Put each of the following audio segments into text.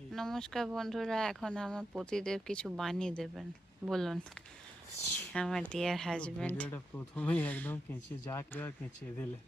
নমস্কার বন্ধুরা এখন আমার পতিদেব কিছু বানিয়ে দেবেন। বলুন আমার ডিয়ার হাজবেন্ড প্রথমেই একদম কেঁচে যা দেওয়া কেঁচে দিলে।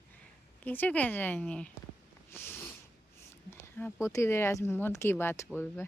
কিছু কে যায়নি। আমার পতিদেব আজ মন কি বাত বলবে?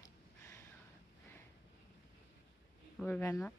বলবে না।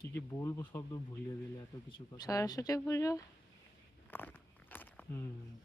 কি কি বলব সব তো ভুলিয়ে দিলে এত কিছু কথা সরস্বতী পুজো? হুম।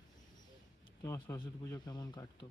তোমার সরস্বতী পুজো কেমন কাটতো।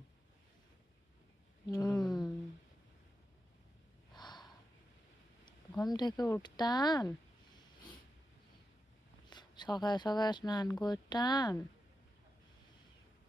ঘুম থেকে উঠতাম, সকাল সকাল স্নান করতাম,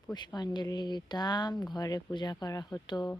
পুষ্পাঞ্জলি দিতাম, ঘরে পূজা করা হতো।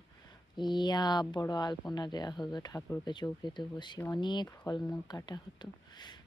ইয়া, বড় আলপনা দেওয়া হতো, ঠাকুরকে চৌকিতে বসে অনেক ফলমূল কাটা হতো।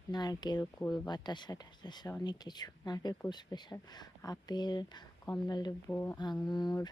নারকেল, কুল, বাতাসা টাতাসা অনেক কিছু। নারকেল, কুল, স্পেশাল আপেল কমলা লেবু আঙুর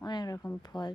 অনেক রকম ফল।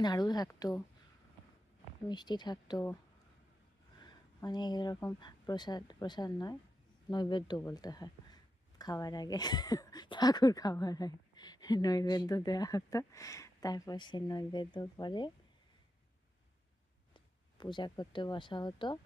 নাড়ু থাকতো, মিষ্টি থাকতো, অনেক রকম প্রসাদ প্রসাদ নয়, নৈবেদ্য বলতে হয়। খাওয়ার আগে, ঠাকুর খাওয়ার আগে নৈবেদ্য দেওয়া হতো। তারপর সে নৈবেদ্য পরে পূজা করতে বসা হতো।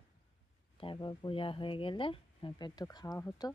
তারপর পূজা হয়ে গেলে নৈবেদ্য খাওয়া হতো।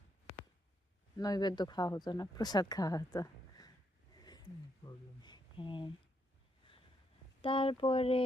নৈবেদ্য খাওয়া হতো না, প্রসাদ খাওয়া হতো। হ্যাঁ। তারপরে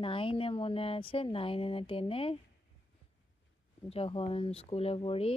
নাইনে মনে আছে নাইনে না টেনে যখন স্কুলে পড়ি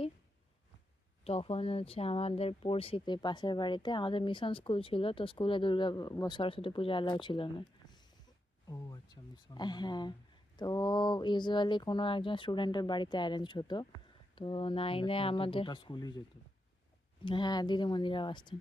তখন হচ্ছে আমাদের পড়শিতে পাশের বাড়িতে আমাদের মিশন স্কুল ছিল তো স্কুলে দুর্গা সরস্বতী পুজো অ্যালাউ ছিল না। আচ্ছা হ্যাঁ। তো ইউজুয়ালি কোনো একজন স্টুডেন্টের বাড়িতে অ্যারেঞ্জ হতো। তো নাইনে আমাদের হ্যাঁ দিদিমণিরাও আসতেন।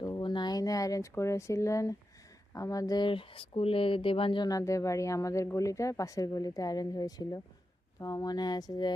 তো নাইনে অ্যারেঞ্জ করেছিলেন আমাদের স্কুলে দেবাঞ্জনাদের বাড়ি আমাদের গলিটার পাশের গলিতে অ্যারেঞ্জ হয়েছিল। তো আমার মনে আছে যে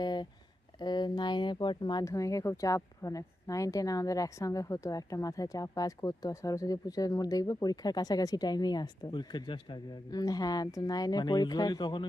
নাইনের পর মাধ্যমিকে খুব চাপ মানে নাইন টেন আমাদের একসঙ্গে হতো একটা মাথায় চাপ কাজ করতো সরস্বতী পুজোর মধ্যে দেখবে পরীক্ষার কাছাকাছি টাইমেই আসতো। পরীক্ষার জাস্ট আগে আগে। হ্যাঁ তো নাইনের পরীক্ষা তখন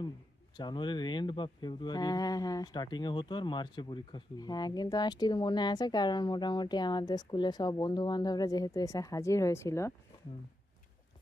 জানুয়ারির এন্ড বা ফেব্রুয়ারি হ্যাঁ হ্যাঁ হ্যাঁ। স্টার্টিং এ হতো আর মার্চে পরীক্ষা শুরু। হ্যাঁ কিন্তু আমার স্টিল মনে আছে কারণ মোটামুটি আমাদের স্কুলে সব বন্ধু বান্ধবরা যেহেতু এসে হাজির হয়েছিল।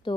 তো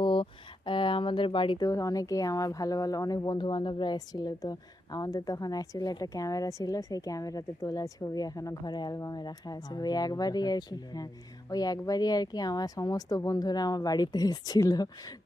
আমাদের বাড়িতেও অনেকে আমার ভালো ভালো অনেক বন্ধু বান্ধবরা এসেছিল। তো আমাদের তখন অ্যাকচুয়ালি একটা ক্যামেরা ছিল সেই ক্যামেরাতে তোলা ছবি এখনও ঘরে অ্যালবামে রাখা আছে। ওই একবারই আর কি হ্যাঁ। ওই একবারই আর কি আমার সমস্ত বন্ধুরা আমার বাড়িতে এসেছিল।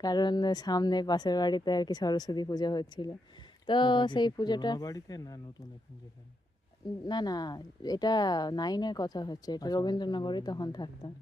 কারণ সামনে পাশের বাড়িতে আর কি সরস্বতী পুজো হচ্ছিল। তো সেই পুজোটা বাড়িতে না নতুন এখন যেখানে? না না এটা নাইনের কথা হচ্ছে এটা আচ্ছা, রবীন্দ্রনগরে তখন রবীন্দ্রনগরে, থাকতাম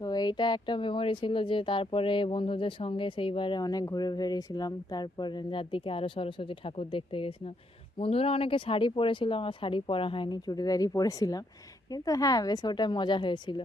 তো এইটা একটা মেমোরি ছিল যে তারপরে বন্ধুদের সঙ্গে সেইবারে অনেক ঘুরে বেরিয়েছিলাম তারপরে যার দিকে আরও সরস্বতী ঠাকুর দেখতে গেছিলাম। বন্ধুরা অনেকে শাড়ি পরেছিল আমার শাড়ি পরা হয়নি চুড়িদারই পরেছিলাম। কিন্তু হ্যাঁ বেশ ওটা মজা হয়েছিল।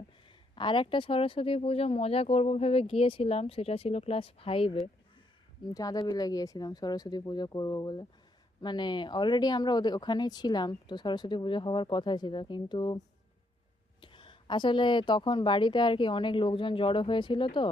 আর একটা সরস্বতী পুজো মজা করব ভেবে গিয়েছিলাম সেটা ছিল ক্লাস ফাইভে চাঁদা বিলে গিয়েছিলাম, সরস্বতী পুজো করব বলে। মানে অলরেডি আমরা ওদের ওখানেই ছিলাম, তো সরস্বতী পুজো হওয়ার কথা ছিল, কিন্তু আসলে তখন বাড়িতে আর কি অনেক লোকজন জড়ো হয়েছিল তো।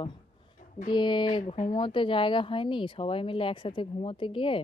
দিয়ে ঘুমোতে জায়গা হয়নি, সবাই মিলে একসাথে ঘুমোতে গিয়ে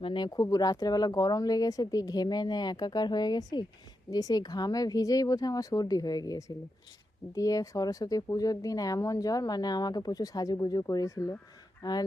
মানে খুব রাত্রেবেলা গরম লেগেছে, দিয়ে ঘেমে নে একাকার হয়ে গেছি। দিয়ে সেই ঘামে ভিজেই বোধহয় আমার সর্দি হয়ে গিয়েছিল। দিয়ে সরস্বতী পুজোর দিন এমন জ্বর মানে আমাকে প্রচুর সাজুগুজু করেছিল। আর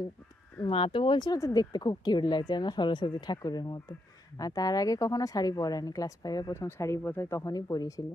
মা তো বলছিল তো দেখতে খুব কিউট লাগছে আমার সরস্বতী ঠাকুরের মতো। আর তার আগে কখনো শাড়ি পরানি ক্লাস ফাইভে প্রথম শাড়ি পরে তখনই পরিয়েছিল।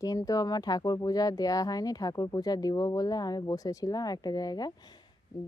কিন্তু আমার ঠাকুর পূজা দেওয়া হয়নি ঠাকুর পূজা দিব বলে আমি বসেছিলাম একটা জায়গায়।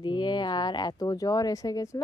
দিয়ে আর এত জ্বর এসে গেছিল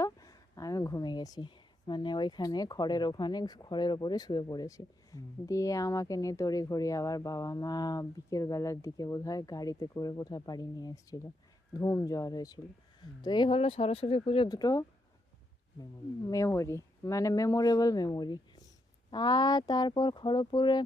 আমি ঘুমে গেছি। মানে ওইখানে খড়ের ওখানে খড়ের ওপরে শুয়ে পড়েছি। দিয়ে আমাকে নিয়ে তড়ি ঘড়ি আবার বাবা মা বিকেলবেলার দিকে বোধহয় গাড়িতে করে কোথাও বাড়ি নিয়ে এসেছিল। ধুম জ্বর হয়েছিল। তো এই হলো সরস্বতী পুজো দুটো। মেমোরি মানে মেমোরেবল মেমোরি আর তারপর খড়গপুরে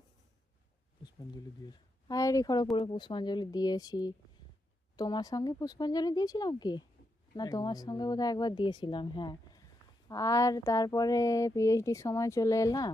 পুষ্পাঞ্জলি দিয়েছে। আয়ারি খড়গপুরে পুষ্পাঞ্জলি দিয়েছি। তোমার সঙ্গে পুষ্পাঞ্জলি দিয়েছিলাম কি? না তোমার সঙ্গে বোধহয়। একবার দিয়েছিলাম হ্যাঁ। আর তারপরে পিএইচডির সময় চলে এলাম।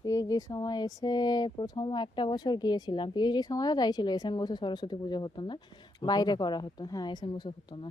পিএইচডির সময় এসে প্রথম একটা বছর গিয়েছিলাম। পিএইচডির সময়ও তাই ছিল এস এম বসে সরস্বতী পুজো হতো না বাইরে করা হতো হ্যাঁ এস এম বসে হতো না।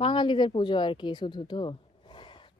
বাঙালিদের পুজো আর কি শুধু তো।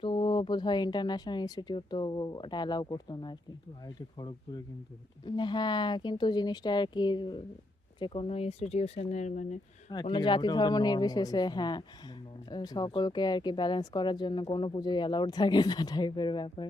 তো বোধহয় ইন্টারন্যাশনাল ইনস্টিটিউট তো ওটা অ্যালাউ করতো না আর কি। কিন্তু খড়গপুরে কিন্তু হ্যাঁ কিন্তু জিনিসটা আর কি যে কোনো ইনস্টিটিউশনের মানে হ্যাঁ, কোনো জাতি ধর্ম নির্বিশেষে হ্যাঁ। সকলকে আর কি ব্যালেন্স করার জন্য কোনো পুজোই অ্যালাউড থাকে না টাইপের ব্যাপার।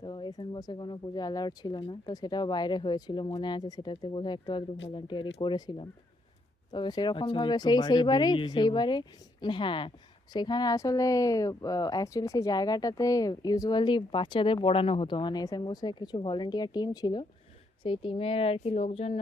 তো এস বসে কোনো পুজো অ্যালাউড ছিল না। তো সেটাও বাইরে হয়েছিল মনে আছে সেটাতে বোধহয় একটু আধটু ভলান্টিয়ারি করেছিলাম। তবে সেরকম ভাবে একটু সেই সেইবারেই সেইবারে হ্যাঁ সেখানে আসলে অ্যাকচুয়ালি সেই জায়গাটাতে ইউজুয়ালি বাচ্চাদের পড়ানো হতো। মানে এস এন বোসে কিছু ভলেন্টিয়ার টিম ছিল। সেই টিমের আর কি লোকজন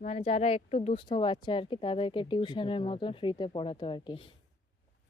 মানে যারা একটু দুস্থ বাচ্চা আর কি তাদেরকে টিউশনের মতো পড়াতো। ফ্রিতে পড়াতো আর কি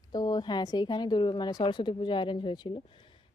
তো হ্যাঁ সেইখানেই দুর্গা মানে সরস্বতী পুজো অ্যারেঞ্জ হয়েছিল।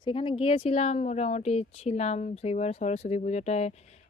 সেখানে গিয়েছিলাম মোটামুটি ছিলাম। সেইবার সরস্বতী পুজোটায়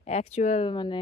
অ্যাকচুয়াল মানে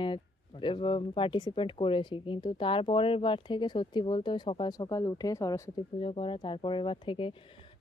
পার্টিসিপেট করেছি। কিন্তু তারপরের বার থেকে সত্যি বলতে ওই সকাল সকাল উঠে সরস্বতী পুজো করা তারপরের বার থেকে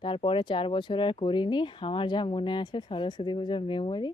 তারপরে চার বছর আর করিনি। আমার যা মনে আছে সরস্বতী পুজোর মেমোরি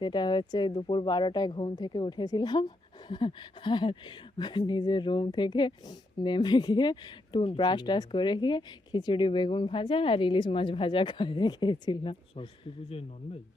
সেটা হচ্ছে দুপুর বারোটায় ঘুম থেকে উঠেছিলাম। আর নিজের রুম থেকে নেমে গিয়ে টু ব্রাশ টাশ করে গিয়ে খিচুড়ি বেগুন ভাজা আর ইলিশ মাছ ভাজা খাইয়ে খেয়েছিলাম। সরস্বতী পুজোয় ননভেজ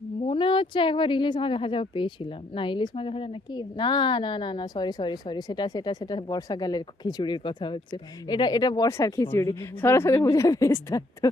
মনে হচ্ছে একবার ইলিশ মাছ ভাজাও পেয়েছিলাম। না ইলিশ মাছ ভাজা না কি না না না না সরি সরি সরি সেটা সেটা সেটা বর্ষাকালের খিচুড়ির কথা হচ্ছে। এটা এটা বর্ষার খিচুড়ি। সরস্বতী পূজায় বেশ থাকতো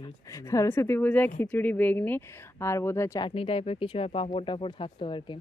সরস্বতী পূজায় খিচুড়ি বেগনি আর বোধহয় চাটনি টাইপের কিছু আর পাঁপড় টাপড় থাকতো আর কি।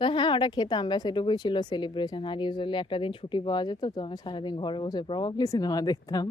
তো হ্যাঁ ওটা খেতাম ব্যাস এটুকুই ছিল সেলিব্রেশন আর ইউজুয়ালি একটা দিন ছুটি পাওয়া যেত তো আমি সারাদিন ঘরে বসে প্রবাবলি সিনেমা দেখতাম।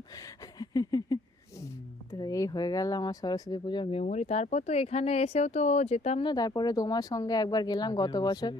তো এই হয়ে গেল আমার সরস্বতী পুজোর মেমোরি তারপর তো এখানে এসেও তো যেতাম না তারপরে তোমার সঙ্গে একবার গেলাম গত বছর।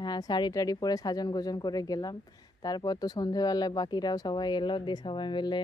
হ্যাঁ শাড়ি টাড়ি পরে সাজন গোজন করে গেলাম। তারপর তো সন্ধেবেলায় বাকিরাও সবাই এলো দিয়ে সবাই মিলে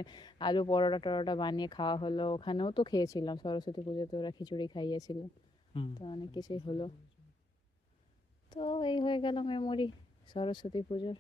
আলু পরোটা টরোটা বানিয়ে খাওয়া হলো। ওখানেও তো খেয়েছিলাম সরস্বতী পুজোতে ওরা খিচুড়ি খাইয়েছিল। তো অনেক কিছুই হলো। তো এই হয়ে গেল মেমোরি সরস্বতী পুজোর।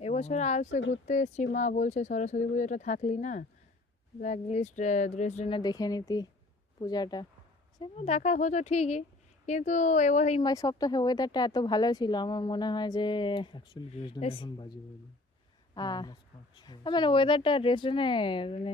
এবছর আলসে ঘুরতে এসেছি মা বলছে সরস্বতী পুজোটা থাকলি না। লিস্ট ড্রেস দেখে নিতি পূজাটা। সেগুলো দেখা হতো ঠিকই কিন্তু এবার এই সপ্তাহে ওয়েদারটা এত ভালো ছিল আমার মনে হয় যে মানে ওয়েদারটা রেস্টুরেন্টে মানে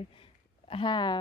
হ্যাঁ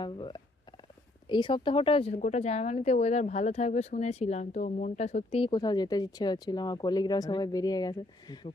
এই সপ্তাহটা গোটা জার্মানিতে ওয়েদার ভালো থাকবে শুনেছিলাম। তো মনটা সত্যিই কোথাও যেতে ইচ্ছে হচ্ছিল আমার কলিগরাও সবাই বেরিয়ে গেছে।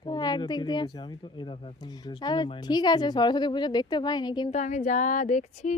তো একদিক দিয়ে- আমি তো এই দেখো এখন আরে ঠিক আছে সরস্বতী পুজো দেখতে পাইনি কিন্তু আমি যা দেখছি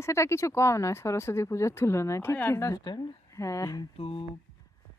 সেটা কিছু কম নয় সরস্বতী পুজোর তুলনায় ঠিক আছে আন্ডারস্ট্যান্ড হ্যাঁ। কিন্তু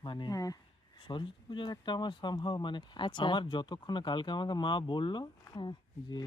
মানে হ্যাঁ। সরস্বতী পুজোর একটা আমার সামহাও মানে আচ্ছা। আমার যতক্ষণ কালকে আমাকে মা বলল হ্যাঁ। যে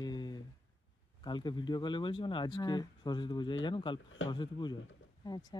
কালকে ভিডিও কলে বলছি মানে আজকে হ্যাঁ। সরস্বতী পুজো জানো কাল সরস্বতী পুজো। আচ্ছা।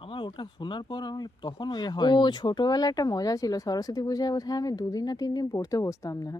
আমার ওটা শোনার পর আমি তখন এ ও হয় ছোটবেলায় একটা মজা ছিল সরস্বতী পূজায় বোধহয় আমি দুদিন না তিন দিন পড়তে বসতাম না।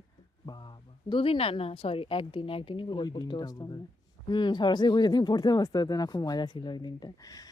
বাবা। দুদিন না না সরি একদিন একদিনই পুজো ওই পড়তে বসতাম না। হুম সরস্বতী পুজোর দিন পড়তে বসতে হতো না খুব মজা ছিল ওই দিনটা।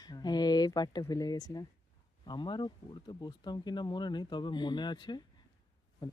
হ্যাঁ। এই পার্টটা ভুলে গেছিলাম। আমারও পড়তে বসতাম কিনা মনে নেই তবে মনে আছে মানে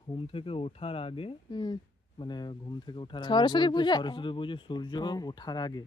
ঘুম থেকে ওঠার আগে হুম। মানে ঘুম থেকে ওঠার আগে সরস্বতী পূজা- সরস্বতী পুজো সূর্য হ্যাঁ। ওঠার আগে।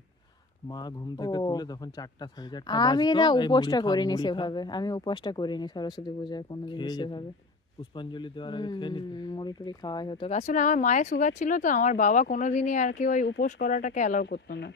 মা ঘুম থেকে তুলে তখন চারটা সাড়ে চারটা আমি না উপোসটা করিনি সেভাবে। আমি উপোসটা করিনি সরস্বতী পূজায় কোনোদিন খেয়ে যেতে। সেভাবে। পুষ্পাঞ্জলি দেওয়ার আগে খেয়ে নিতে। মুড়ি টুড়ি খাওয়াই হতো। আসলে আমার মায়ের সুগার ছিল তো আমার বাবা কোনোদিনই আর কি ওই উপোস করাটাকে অ্যালাউ করতো না।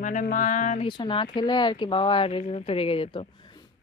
মানে মা কিছু না খেলে আর কি বাবা আর রেগে যেত।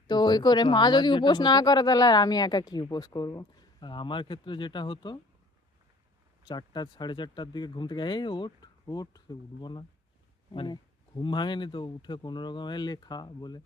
তো ওই করে মা যদি উপোস না করে তাহলে আর আমি একা কি উপোস করব? আমার ক্ষেত্রে যেটা হতো চারটা সাড়ে চারটার দিকে ঘুম থেকে এই ওঠ ওঠ উঠবো না। মানে ঘুম ভাঙেনি তো উঠে কোনো রকম লেখা বলে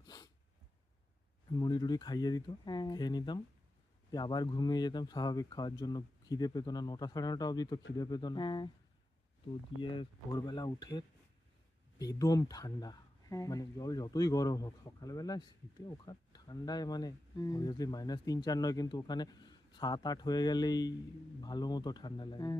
মুড়ি টুড়ি খাইয়ে দিত হ্যাঁ। খেয়ে নিতাম। আবার ঘুমিয়ে যেতাম স্বাভাবিক খাওয়ার জন্য খিদে পেতো না নটা সাড়ে নটা অবধি তো খিদে পেতো না। হ্যাঁ। তো দিয়ে ভোরবেলা উঠে বেদম ঠান্ডা হ্যাঁ। মানে জল যতই গরম হোক সকালবেলা শীতে ওখানে ঠান্ডায় মানে অবভিয়াসলি মাইনাস তিন চার নয় কিন্তু ওখানে সাত আট হয়ে গেলেই ভালো মতো ঠান্ডা লাগে।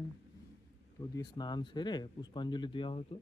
তো দিয়ে স্নান সেরে পুষ্পাঞ্জলি দেওয়া হতো।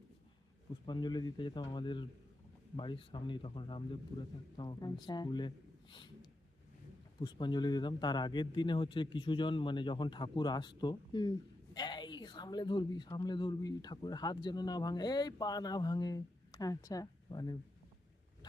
পুষ্পাঞ্জলি দিতে যেতাম আমাদের বাড়ির সামনেই তখন রামদেবপুরে থাকতাম ওখানে আচ্ছা। স্কুলে পুষ্পাঞ্জলি দিতাম। তার আগের দিনে হচ্ছে কিছুজন মানে যখন ঠাকুর আসতো এই সামলে ধরবি সামলে ধরবি ঠাকুরের হাত যেন না ভাঙে এই পা না ভাঙে। আচ্ছা। মানে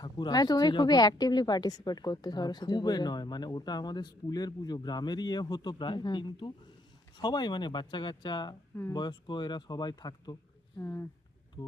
ঠাকুর মানে তুমি খুবই অ্যাক্টিভলি পার্টিসিপেট করতে সরস্বতী খুবই নয় মানে ওটা আমাদের স্কুলের পুজো গ্রামেরই এ হতো প্রায় কিন্তু সবাই মানে বাচ্চা কাচ্চা বয়স্ক এরা সবাই থাকতো। তো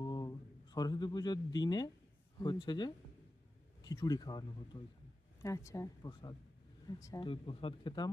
সরস্বতী পুজোর দিনে হচ্ছে যে খিচুড়ি খাওয়ানো হতো আচ্ছা। প্রসাদ। আচ্ছা। তো প্রসাদ খেতাম।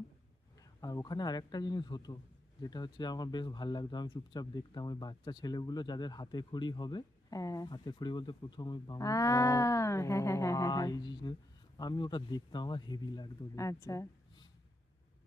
আর ওখানে আরেকটা জিনিস হতো যেটা হচ্ছে আমার বেশ ভালো লাগতো। আমি চুপচাপ দেখতাম ওই বাচ্চা ছেলেগুলো যাদের হাতে খড়ি হবে। হ্যাঁ। হাতে খড়ি বলতে প্রথম ওই বাম হ্যাঁ, হ্যাঁ, আমি ওটা দেখতাম আমার হেভি লাগতো। আচ্ছা।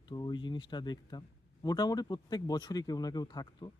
তো ওই জিনিসটা দেখতাম। মোটামুটি প্রত্যেক বছরই কেউ না কেউ থাকতো।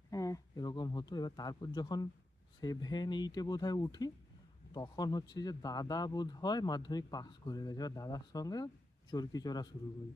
এরকম হতো। এবার তারপর যখন সেভেন এইটে বোধ হয় উঠি তখন হচ্ছে যে দাদা বোধ হয় মাধ্যমিক পাস করে গেছে। এবার দাদার সঙ্গে চরকি চড়া শুরু করি।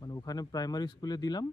মানে ওখানে প্রাইমারি স্কুলে দিলাম।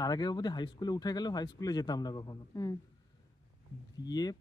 তার আগে অবধি হাই স্কুলে উঠে গেলেও হাই স্কুলে যেতাম না কখনো। দিয়ে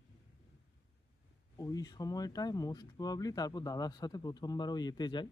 ওই সময়টায় মোস্ট প্রবাবলি তারপর দাদার সাথে প্রথমবার ওই এতে যাই।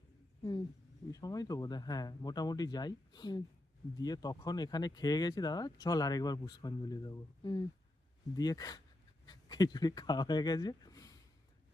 ওই সময় তো বোধ হ্যাঁ মোটামুটি যাই। হুম। দিয়ে তখন এখানে খেয়ে গেছি দাদা চল আরেকবার পুষ্পাঞ্জলি দেবো। দিয়ে খিচুড়ি খাওয়া হয়ে গেছে।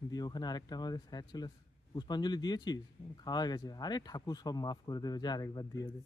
দিয়ে ওখানে আরেকটা আমাদের স্যার ছিল পুষ্পাঞ্জলি দিয়েছিস? খাওয়া হয়ে গেছে। আরে ঠাকুর সব মাফ করে দেবে যে আরেকবার দিয়ে দে।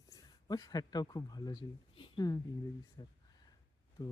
ওই স্যারটাও খুব ভালো ছিল হুম। ইংরেজি স্যার। তো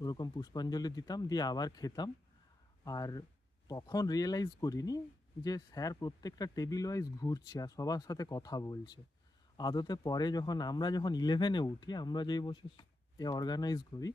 ওরকম পুষ্পাঞ্জলি দিতাম দিয়ে আবার খেতাম। আর তখন রিয়েলাইজ করিনি যে স্যার প্রত্যেকটা টেবিল ওয়াইজ ঘুরছে আর সবার সাথে কথা বলছে। আদতে পরে যখন আমরা যখন ইলেভেনে উঠি আমরা যেই বছর এ অর্গানাইজ করি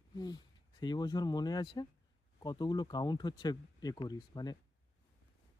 সেই বছর মনে আছে কতগুলো কাউন্ট হচ্ছে এ করিস? মানে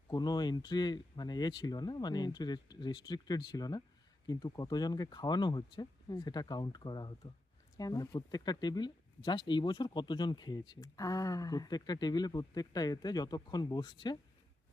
কোনো এন্ট্রি মানে এ ছিল না মানে। এন্ট্রি রেস্ট্রিক্টেড ছিল না। কিন্তু কতজনকে খাওয়ানো হচ্ছে সেটা কাউন্ট করা হতো। মানে প্রত্যেকটা টেবিল জাস্ট এই বছর কতজন খেয়েছে? প্রত্যেকটা টেবিলে প্রত্যেকটা এতে যতক্ষণ বসছে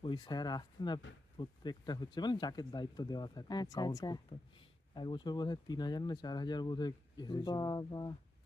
ওই স্যার আসতেন আর প্রত্যেকটা হচ্ছে মানে যাকে দায়িত্ব দেওয়া আচ্ছা, কাউন্ট আচ্ছা। করতো। এক বছর বোধহয় তিন হাজার না চার হাজার বোধহয়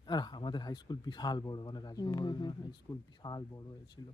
আর আমাদের হাই স্কুল বিশাল বড় মানে রাজনগর হুম, হাই স্কুল বিশাল বড় হয়েছিল।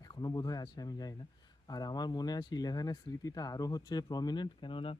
এখনও বোধহয় আছে আমি জানি না। আর আমার মনে আছে ইলেভেনের স্মৃতিটা আরও হচ্ছে প্রমিনেন্ট কেননা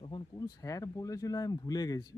তখন কোন স্যার বলেছিল আমি ভুলে গেছি।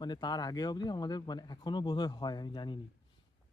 মানে তার আগে অবধি আমাদের মানে এখনও বোধহয় হয় আমি জানি নি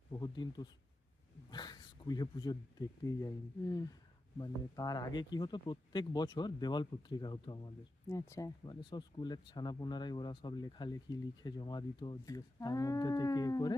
বহুত দিন তো স্কুলে পুজো দেখতেই যাইনি। মানে তার আগে কি হতো প্রত্যেক বছর দেওয়াল পত্রিকা হতো আমাদের। আচ্ছা। মানে সব স্কুলের ছানাপোনারাই ওরা সব লেখালেখি লিখে জমা দিত দিয়ে তার মধ্যে থেকে করে।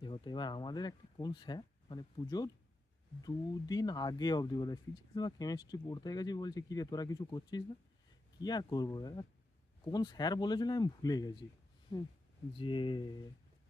এ হতো। এবার আমাদের একটা কোন স্যার মানে পুজোর দুদিন আগে অবধি বলে ফিজিক্স বা কেমিস্ট্রি পড়তে গেছি বলছে কি রে তোরা কিছু করছিস না? কি আর করব? কোন স্যার বলেছিল আমি ভুলে গেছি। যে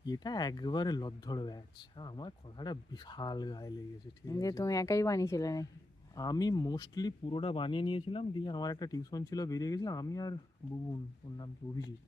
এটা একবারে লদ্ধড় ব্যাচ। আমার কথাটা বিশাল গায়ে লেগেছে ঠিক আছে? তুমি একাই বানিয়েছিলে নাকি? আমি মোস্টলি পুরোটা বানিয়ে নিয়েছিলাম দিয়ে আমার একটা টিউশন ছিল বেরিয়ে গেছিলাম। আমি আর বুবুন ওর নাম কি অভিজিৎ।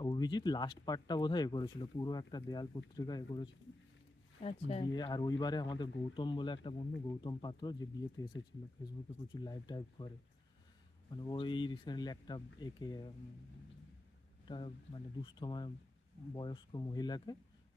অভিজিৎ লাস্ট পার্টটা বোধহয় এ করেছিল পুরো একটা দেয়াল পত্রিকা এ করেছিল। আচ্ছা। দিয়ে আর ওইবারে আমাদের গৌতম বলে একটা বন্ধু গৌতম পাত্র যে বিয়েতে এসেছিল ফেসবুকে প্রচুর লাইভ টাইভ করে। মানে ও এই রিসেন্টলি একটা একে একটা মানে দুস্থময় বয়স্ক মহিলাকে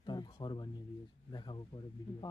তার হ্যাঁ। ঘর বানিয়ে দিয়েছে। দেখাবো পরে ভিডিওটা।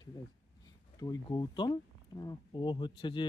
ঠিক আছে। তো ওই গৌতম ও হচ্ছে যে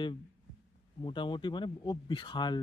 মোটামুটি মানে ও বিশাল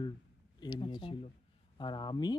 এ আচ্ছা। নিয়েছিল আর আমি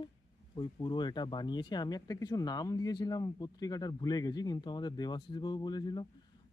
ওই পুরো এটা বানিয়েছি। আমি একটা কিছু নাম দিয়েছিলাম পত্রিকাটার ভুলে গেছি কিন্তু আমাদের দেবাশিস বাবু বলেছিল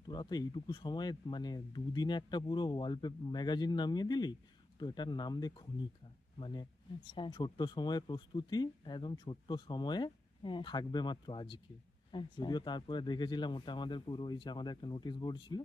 তোরা তো এইটুকু সময়ে মানে দুদিনে একটা পুরো ওয়ালপেপার ম্যাগাজিন নামিয়ে দিলি তো এটার নাম দে খনিকা। মানে আচ্ছা। ছোট্ট সময়ের প্রস্তুতি একদম ছোট্ট সময়ে হ্যাঁ। থাকবে মাত্র আজকে। আচ্ছা। যদিও তারপরে দেখেছিলাম ওটা আমাদের পুরো ওই যে আমাদের একটা নোটিশ বোর্ড ছিল।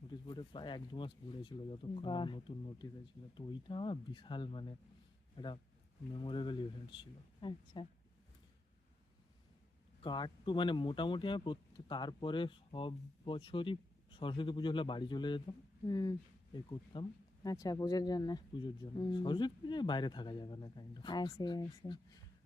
নোটিশ বোর্ডে প্রায় এক দু মাস পড়েছিল যতক্ষণ বাহ। নতুন নোটিশ ছিল। তো ওইটা আমার বিশাল মানে একটা মেমোরেবল ইভেন্ট ছিল। আচ্ছা। কার্ড টু মানে মোটামুটি আমি প্রত্যেক তারপরে সব বছরই সরস্বতী পুজো হলে বাড়ি চলে যেতাম। হুম। এ করতাম। আচ্ছা পুজোর জন্য। পুজোর জন্য। সরস্বতী পুজোয় বাইরে থাকা যাবে না কাইন্ড অফ আইসি আইসি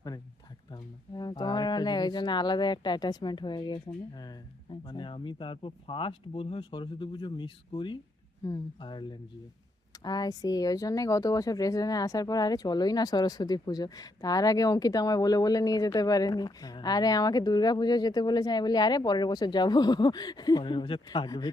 মানে থাকতাম না। তোমার মানে ওই জন্য আলাদা একটা অ্যাটাচমেন্ট হয়ে গেছে না? হ্যাঁ আচ্ছা। মানে আমি তারপর ফার্স্ট বোধহয় সরস্বতী পুজো মিস করি হুম। আয়ারল্যান্ড গিয়ে। আই সি ওই জন্যই গত বছর রেস্টুরেন্টে আসার পর আরে চলোই না সরস্বতী পুজো। তার আগে অঙ্কিতা আমায় বলে বলে নিয়ে যেতে পারেনি। হ্যাঁ, আরে আমাকে দুর্গা পুজো যেতে বলেছে আমি বলি আরে পরের বছর যাব।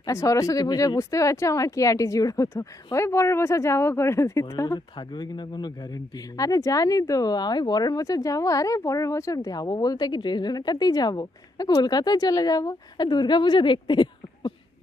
আর সরস্বতী পুজো বুঝতে পারছ আমার কি অ্যাটিটিউড হতো? ওই পরের বছর যাব করে দিত থাকবে কিনা কোনো গ্যারেন্টি নেই। আরে জানি তো আমি পরের বছর যাব আরে পরের বছর যাব বলতে কি রেস্টুরেন্টটাতেই যাব? কলকাতায় চলে যাব আর দুর্গা পুজো দেখতে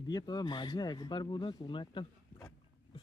দিয়ে তবে মাঝে একবার বোধহয় কোনো একটা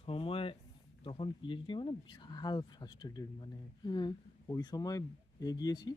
সময় তখন পিএইচডি মানে বিশাল ফ্রাস্ট্রেটেড মানে ওই সময় এগিয়েছি।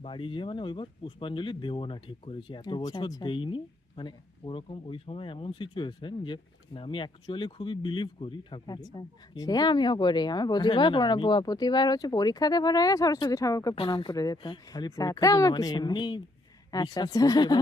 বাড়ি যেয়ে মানে ওইবার পুষ্পাঞ্জলি দেবো না ঠিক করেছি এত আচ্ছা, বছর আচ্ছা। দেইনি। মানে ওরকম ওই সময় এমন সিচুয়েশন যে না আমি অ্যাকচুয়ালি খুবই বিলিভ করি ঠাকুরে আচ্ছা। সে আমিও করি। আমি প্রতিবার না, না, প্রণাম- প্রতিবার হচ্ছে পরীক্ষাতে পড়ে আগে সরস্বতী ঠাকুরকে প্রণাম করে যেতাম। খালি পরীক্ষা মানে এমনি আচ্ছা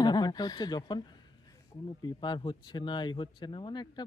ব্যাপারটা হচ্ছে যখন কোনো পেপার হচ্ছে না এই হচ্ছে না মানে একটা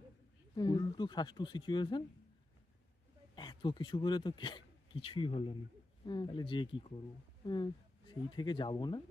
উল্টু ফাস্টু সিচুয়েশন এত কিছু করে তো কিছুই হলো না। তাহলে যে কি করব? সেই থেকে যাব না।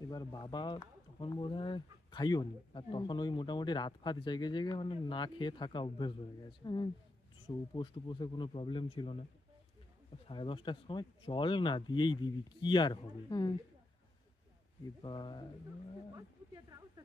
এবার বাবা তখন বোধ হয় খাইও নি। আর তখন ওই মোটামুটি রাত ফাত জেগে জেগে মানে না খেয়ে থাকা অভ্যেস হয়ে গেছে। সো উপোস টুপোসে কোনো প্রবলেম ছিল না। সাড়ে দশটার সময় চল না দিয়েই দিবি কি আর হবে?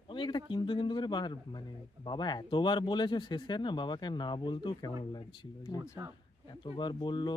আমি একটা কিন্তু কিন্তু করে বার মানে বাবা এতবার বলেছে শেষে না বাবাকে না বলতেও কেমন লাগছিল আচ্ছা। এতবার বলল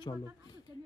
চলো।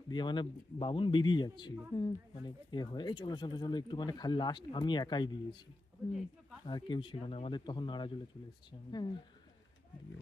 দিয়ে মানে বাবুন বেরিয়ে যাচ্ছিল। মানে এ হয়ে "এই চলো চলো চলো একটু মানে খালি লাস্ট আমি একাই দিয়েছি। আর কেউ ছিল না আমাদের তখন নাড়াজলে চলে এসেছি আমি হুম,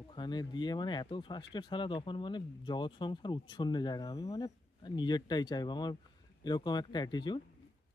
ওখানে দিয়ে মানে এত ফার্স্টের সালা তখন মানে জগৎ সংসার উচ্ছন্নে জায়গা। আমি মানে নিজেরটাই চাইব আমার এরকম একটা অ্যাটিটিউড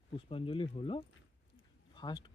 পুষ্পাঞ্জলি হলো। ফার্স্ট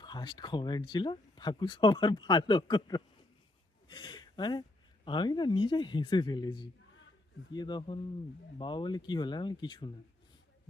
ফার্স্ট কমেন্ট ছিল ঠাকুর সবার ভালো করো। মানে আমি না নিজে হেসে ফেলেছি। দিয়ে তখন বাবা বলে কি হলো? আমি কিছু না।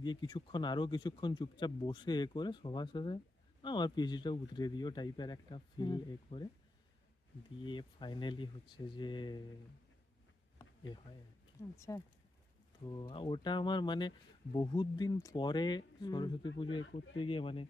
দিয়ে কিছুক্ষণ আরও কিছুক্ষণ চুপচাপ বসে এ করে সবার সাথে আমার পিএইচডিটা উতরে দিও টাইপের একটা ফিল এ করে। দিয়ে ফাইনালি হচ্ছে যে এ হয় আর কি। আচ্ছা। তো ওটা আমার মানে বহুত দিন পরে সরস্বতী পুজো এ করতে গিয়ে মানে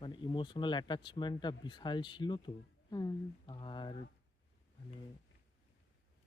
মানে ইমোশনাল অ্যাটাচমেন্টটা বিশাল ছিল তো। আর মানে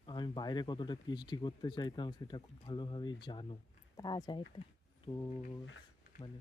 আমি বাইরে কতটা পিএইচডি করতে চাইতাম সেটা খুব ভালোভাবেই জানো। তা চাই তো। তো মানে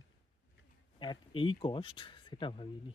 অ্যাট এই কস্ট সেটা ভাবিনি।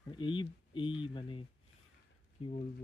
মানে এই এই মানে কি বলব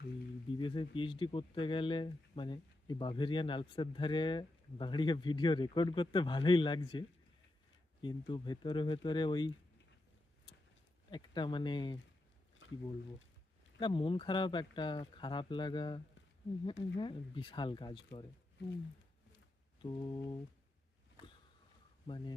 ওই বিদেশে পিএইচডি করতে গেলে মানে এই বাভেরিয়ান আলপসের ধারে দাঁড়িয়ে ভিডিও রেকর্ড করতে ভালোই লাগছে। কিন্তু ভেতরে ভেতরে ওই একটা মানে কি বলব? একটা মন খারাপ একটা খারাপ লাগা বিশাল কাজ করে। তো মানে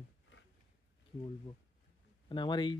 কি বলব? মানে আমার এই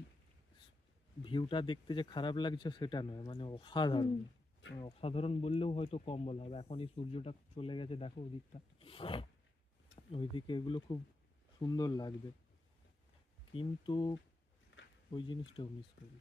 ভিউটা দেখতে যে খারাপ লাগছে সেটা নয় মানে অসাধারণ। অসাধারণ বললেও হয়তো কম বলা হবে। এখন এই সূর্যটা চলে গেছে দেখো ওই দিকটা ওই দিকে এগুলো খুব সুন্দর লাগবে। কিন্তু ওই জিনিসটাও মিস করি।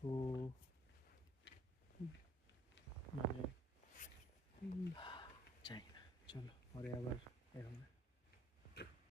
তো মানে চাই না। চলো পরে আবার এরকম।